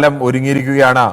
പാലം ഒരുങ്ങിയിരിക്കുകയാണ്.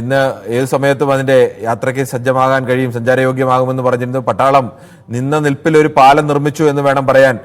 ഇന്ന് ഏത് സമയത്തും അതിന്റെ യാത്രയ്ക്ക് സജ്ജമാകാൻ കഴിയും സഞ്ചാരയോഗ്യമാകുമെന്ന് പറഞ്ഞിരുന്നു. പട്ടാളം നിന്ന നിൽപ്പിൽ ഒരു പാലം നിർമ്മിച്ചു എന്ന് വേണം പറയാൻ.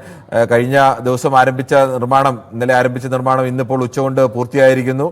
കഴിഞ്ഞ ദിവസം ആരംഭിച്ച നിർമ്മാണം ഇന്നലെ ആരംഭിച്ച നിർമ്മാണം ഇന്നിപ്പോൾ ഉച്ചകൊണ്ട് പൂർത്തിയായിരിക്കുന്നു.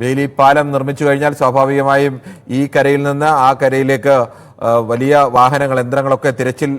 ബെയിലി പാലം നിർമ്മിച്ചു കഴിഞ്ഞാൽ സ്വാഭാവികമായും ഈ കരയിൽ നിന്ന് ആ കരയിലേക്ക് വലിയ വാഹനങ്ങൾ യന്ത്രങ്ങളൊക്കെ തിരച്ചിൽ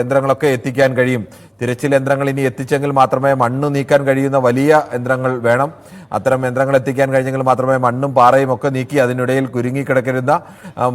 യന്ത്രങ്ങളൊക്കെ എത്തിക്കാൻ കഴിയും. തിരച്ചിൽ യന്ത്രങ്ങൾ ഇനി എത്തിച്ചെങ്കിൽ മാത്രമേ മണ്ണ് നീക്കാൻ കഴിയുന്ന വലിയ യന്ത്രങ്ങൾ വേണം. അത്തരം യന്ത്രങ്ങൾ എത്തിക്കാൻ കഴിഞ്ഞെങ്കിൽ മാത്രമേ മണ്ണും പാറയും ഒക്കെ നീക്കി അതിനിടയിൽ കുരുങ്ങിക്കിടക്കരുന്ന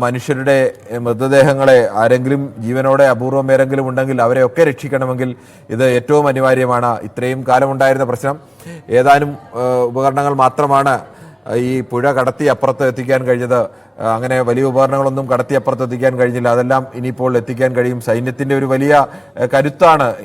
മനുഷ്യരുടെ മൃതദേഹങ്ങളെ ആരെങ്കിലും ജീവനോടെ അപൂർവം പേരെങ്കിലും ഉണ്ടെങ്കിൽ അവരെയൊക്കെ രക്ഷിക്കണമെങ്കിൽ ഇത് ഏറ്റവും അനിവാര്യമാണ്. ഇത്രയും കാലമുണ്ടായിരുന്ന പ്രശ്നം. ഏതാനും ഉപകരണങ്ങൾ മാത്രമാണ് ഈ പുഴ കടത്തി അപ്പുറത്ത് എത്തിക്കാൻ കഴിഞ്ഞത് അങ്ങനെ വലിയ ഉപകരണങ്ങളൊന്നും കടത്തി അപ്പുറത്ത് എത്തിക്കാൻ കഴിഞ്ഞില്ല. അതെല്ലാം ഇനിയിപ്പോൾ എത്തിക്കാൻ കഴിയും. സൈന്യത്തിന്റെ ഒരു വലിയ കരുത്താണ്.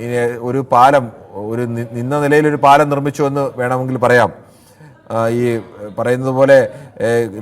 ഒരു പാലം ഒരു നിന്ന നിലയിൽ ഒരു പാലം നിർമ്മിച്ചു എന്ന് വേണമെങ്കിൽ പറയാം. ഈ പറയുന്നത് പോലെ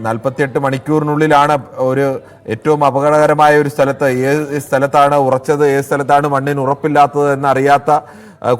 നാൽപ്പത്തിയെട്ട് മണിക്കൂറിനുള്ളിലാണ് ഒരു ഏറ്റവും അപകടകരമായ ഒരു സ്ഥലത്ത് ഏത് സ്ഥലത്താണ് ഉറച്ചത് ഏത് സ്ഥലത്താണ് മണ്ണിന് ഉറപ്പില്ലാത്തത് എന്നറിയാത്ത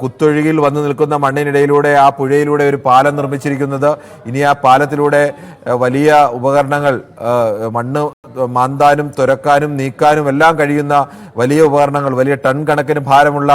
കുത്തൊഴുകിൽ വന്നു നിൽക്കുന്ന മണ്ണിനിടയിലൂടെ ആ പുഴയിലൂടെ ഒരു പാലം നിർമ്മിച്ചിരിക്കുന്നത്. ഇനി ആ പാലത്തിലൂടെ വലിയ ഉപകരണങ്ങൾ മണ്ണ് മാന്താനും തുരക്കാനും നീക്കാനും എല്ലാം കഴിയുന്ന വലിയ ഉപകരണങ്ങൾ വലിയ ടൺ കണക്കിന് ഭാരമുള്ള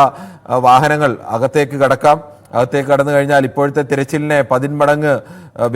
വാഹനങ്ങൾ അകത്തേക്ക് കടക്കാം. അകത്തേക്ക് കടന്നു കഴിഞ്ഞാൽ ഇപ്പോഴത്തെ തിരച്ചിലിനെ പതിന്മടങ്ങ്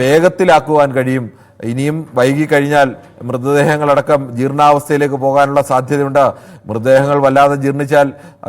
വേഗത്തിലാക്കുവാൻ കഴിയും. ഇനിയും വൈകി കഴിഞ്ഞാൽ മൃതദേഹങ്ങളടക്കം ജീർണാവസ്ഥയിലേക്ക് പോകാനുള്ള സാധ്യതയുണ്ട്. മൃതദേഹങ്ങൾ വല്ലാതെ ജീർണിച്ചാൽ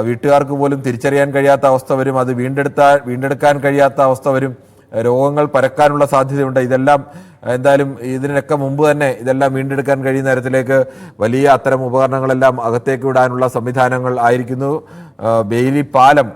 വീട്ടുകാർക്ക് പോലും തിരിച്ചറിയാൻ കഴിയാത്ത അവസ്ഥ വരും. അത് വീണ്ടെടുത്താൽ വീണ്ടെടുക്കാൻ കഴിയാത്ത അവസ്ഥ വരും. രോഗങ്ങൾ പരക്കാനുള്ള സാധ്യതയുണ്ട്. ഇതെല്ലാം എന്തായാലും ഇതിനൊക്കെ മുമ്പ് തന്നെ ഇതെല്ലാം വീണ്ടെടുക്കാൻ കഴിയുന്ന തരത്തിലേക്ക് വലിയ അത്തരം ഉപകരണങ്ങളെല്ലാം അകത്തേക്ക് വിടാനുള്ള സംവിധാനങ്ങൾ ആയിരിക്കുന്നു. ബെയിലി പാലം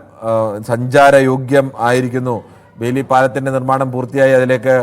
സഞ്ചാരയോഗ്യം ആയിരിക്കുന്നു. ബേലി പാലത്തിന്റെ നിർമ്മാണം പൂർത്തിയായി അതിലേക്ക്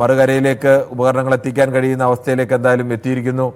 മറുകരയിലേക്ക് ഉപകരണങ്ങൾ എത്തിക്കാൻ കഴിയുന്ന അവസ്ഥയിലേക്ക് എന്തായാലും എത്തിയിരിക്കുന്നു.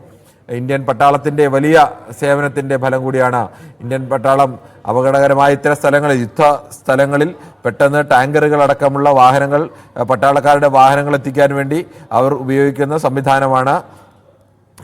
ഇന്ത്യൻ പട്ടാളത്തിന്റെ വലിയ സേവനത്തിന്റെ ഫലം കൂടിയാണ് ഇന്ത്യൻ പട്ടാളം അപകടകരമായ ഇത്തരം സ്ഥലങ്ങളിൽ യുദ്ധ സ്ഥലങ്ങളിൽ പെട്ടെന്ന് ടാങ്കറുകൾ അടക്കമുള്ള വാഹനങ്ങൾ പട്ടാളക്കാരുടെ വാഹനങ്ങൾ എത്തിക്കാൻ വേണ്ടി അവർ ഉപയോഗിക്കുന്ന സംവിധാനമാണ്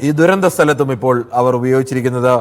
ഈ ദുരന്ത സ്ഥലത്തും ഇപ്പോൾ അവർ ഉപയോഗിച്ചിരിക്കുന്നത്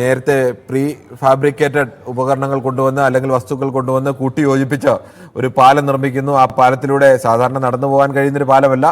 നേരത്തെ പ്രീ ഫാബ്രിക്കേറ്റഡ് ഉപകരണങ്ങൾ കൊണ്ടുവന്ന് അല്ലെങ്കിൽ വസ്തുക്കൾ കൊണ്ടുവന്ന് കൂട്ടി യോജിപ്പിച്ച് ഒരു പാലം നിർമ്മിക്കുന്നു. ആ പാലത്തിലൂടെ സാധാരണ നടന്നു പോകാൻ കഴിയുന്നൊരു പാലമല്ല.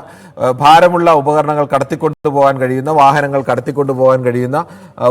ഭാരമുള്ള ഉപകരണങ്ങൾ കടത്തിക്കൊണ്ടു പോകാൻ കഴിയുന്ന വാഹനങ്ങൾ കടത്തിക്കൊണ്ടു പോകാൻ കഴിയുന്ന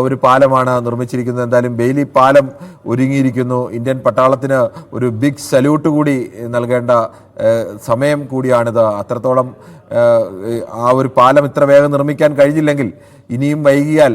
ഒരു പാലമാണ് നിർമ്മിച്ചിരിക്കുന്നത്. എന്തായാലും ബെയിലി പാലം ഒരുങ്ങിയിരിക്കുന്നു. ഇന്ത്യൻ പട്ടാളത്തിന് ഒരു ബിഗ് സല്യൂട്ട് കൂടി നൽകേണ്ട സമയം കൂടിയാണിത്. അത്രത്തോളം ആ ഒരു പാലം ഇത്ര വേഗം നിർമ്മിക്കാൻ കഴിഞ്ഞില്ലെങ്കിൽ ഇനിയും വൈകിയാൽ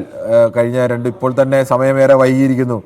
കഴിഞ്ഞ രണ്ട് ഇപ്പോൾ തന്നെ സമയമേറെ വൈകിയിരിക്കുന്നു.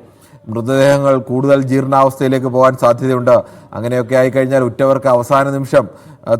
മൃതദേഹങ്ങൾ കൂടുതൽ ജീർണാവസ്ഥയിലേക്ക് പോകാൻ സാധ്യതയുണ്ട്. അങ്ങനെയൊക്കെ ആയിക്കഴിഞ്ഞാൽ ഉറ്റവർക്ക് അവസാന നിമിഷം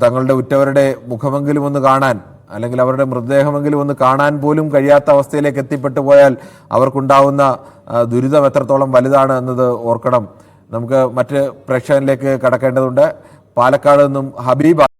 തങ്ങളുടെ ഉറ്റവരുടെ മുഖമെങ്കിലും ഒന്ന് കാണാൻ അല്ലെങ്കിൽ അവരുടെ മൃതദേഹമെങ്കിലും ഒന്ന് കാണാൻ പോലും കഴിയാത്ത അവസ്ഥയിലേക്ക് എത്തിപ്പെട്ടു പോയാൽ അവർക്കുണ്ടാവുന്ന ദുരിതം എത്രത്തോളം വലുതാണ് എന്നത് ഓർക്കണം. നമുക്ക് മറ്റ് പ്രേക്ഷകനിലേക്ക് കടക്കേണ്ടതുണ്ട്. പാലക്കാട് നിന്നും ഹബീബ